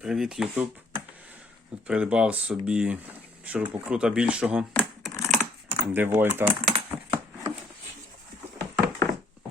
Привіт, Ютуб. Придбав собі шурупокрута більшого Девольта.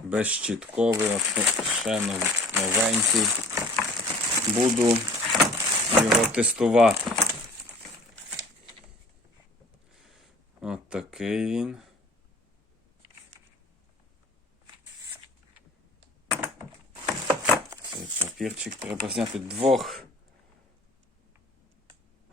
Безщітковий, ще нов- новенький. Буду його тестувати. От такий він. Цей папірчик треба зняти двох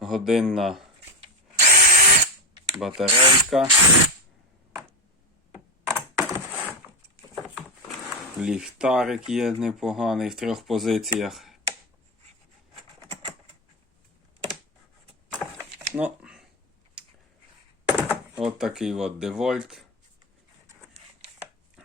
годинна батарейка. Ліхтарик є непоганий в трьох позиціях. Ну, от такий от девольт.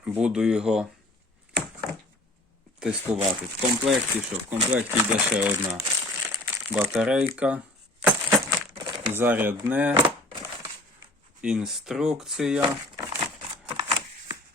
Буду його тестувати. В комплекті що? В комплекті йде ще одна батарейка, зарядне, інструкція.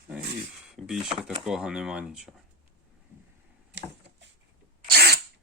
І більше такого нема нічого.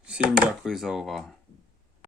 Всім дякую за увагу.